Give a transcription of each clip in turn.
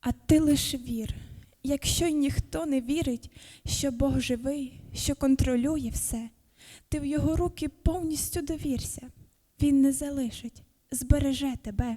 А ти лиш вір, якщо й ніхто не вірить, що Бог живий, що контролює все, ти в його руки повністю довірся. Він не залишить, збереже тебе.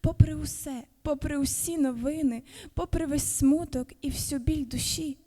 Попри усе, попри усі новини, попри весь смуток і всю біль душі,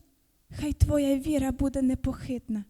хай твоя віра буде непохитна.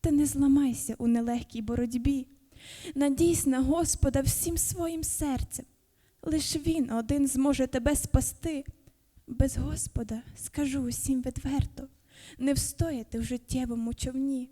Ти не зламайся у нелегкій боротьбі. Надійсь на Господа всім своїм серцем. Лиш Він один зможе тебе спасти. Без Господа скажу усім відверто, не встояти в життєвому човні.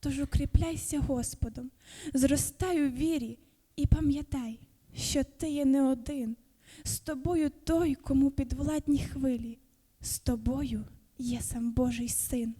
Тож укріпляйся Господом, зростай у вірі і пам'ятай, що ти є не один. З тобою той, кому підвладні хвилі, з тобою є сам Божий син.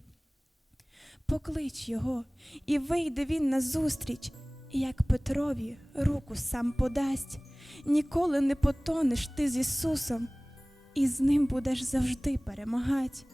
Поклич його, і вийде він назустріч, як Петрові руку сам подасть. Ніколи не потонеш ти з Ісусом, і з ним будеш завжди перемагать.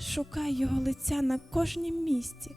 Шукай його лиця на кожнім місці,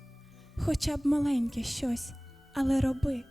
хоча б маленьке щось, але роби.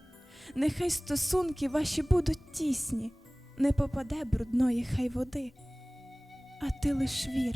Нехай стосунки ваші будуть тісні, не попаде брудної хай води. А ти лиш вір,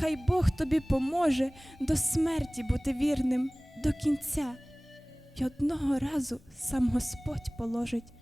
хай Бог тобі поможе до смерті бути вірним до кінця. І одного разу сам Господь положить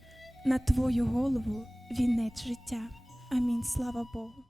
на твою голову вінець життя. Амінь. Слава Богу.